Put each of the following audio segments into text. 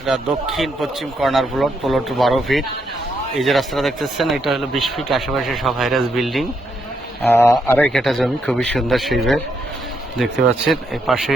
এটা দক্ষিণ পশ্চিম কর্নার প্লট প্লট বারো ফিট। এই যে রাস্তাটা দেখতেছেন, এটা হলো বিশ ফিট, আশেপাশে সব হাইরাস বিল্ডিং আড়াই কাঠা জমি, খুবই সুন্দর সেইবের দেখতে পাচ্ছেন, এই পাশে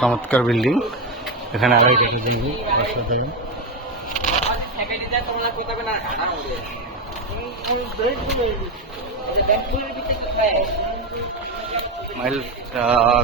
চমৎকার বিল্ডিং এখানে আড়াই কাঠা জমি অসাধারণ মাইল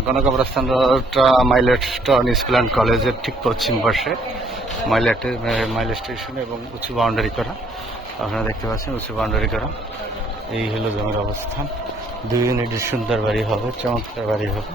গণকবরস্থান রোডটা মাইলেস্টন স্কুল কলেজের ঠিক পশ্চিম পাশে। মাইলেট মাইল স্টেশন এবং উঁচু বাউন্ডারি করা। আপনারা দেখতে পাচ্ছেন উঁচু বাউন্ডারি করা। এই হলো জমির অবস্থান। দুই ইউনিটের সুন্দর বাড়ি হবে, চমৎকার বাড়ি হবে।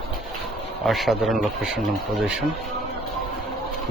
আর সাধারণ লোকেশন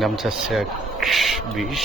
দাম চাচ্ছে এক বিশ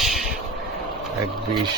এক বিশ।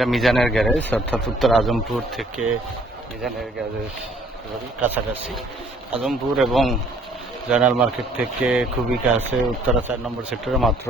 এটা মিজানের গ্যারেজ, অর্থাৎ উত্তর আজমপুর থেকে মিজানের গ্যারেজ কাছাকাছি। আজমপুর এবং জয়নাল মার্কেট থেকে খুবই কাছে, উত্তরা চার নম্বর সেক্টরে মাত্র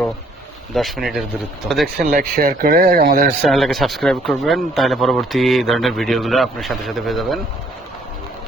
দশ মিনিটের দূরত্ব। দেখছেন লাইক শেয়ার করে আমাদের চ্যানেলটাকে সাবস্ক্রাইব করবেন, তাহলে পরবর্তী ধরনের ভিডিওগুলো আপনার সাথে সাথে পেয়ে যাবেন।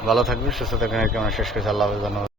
ভালো থাকবেন, সুস্থ থাকবেন আমরা শেষ করেছি। আল্লাহ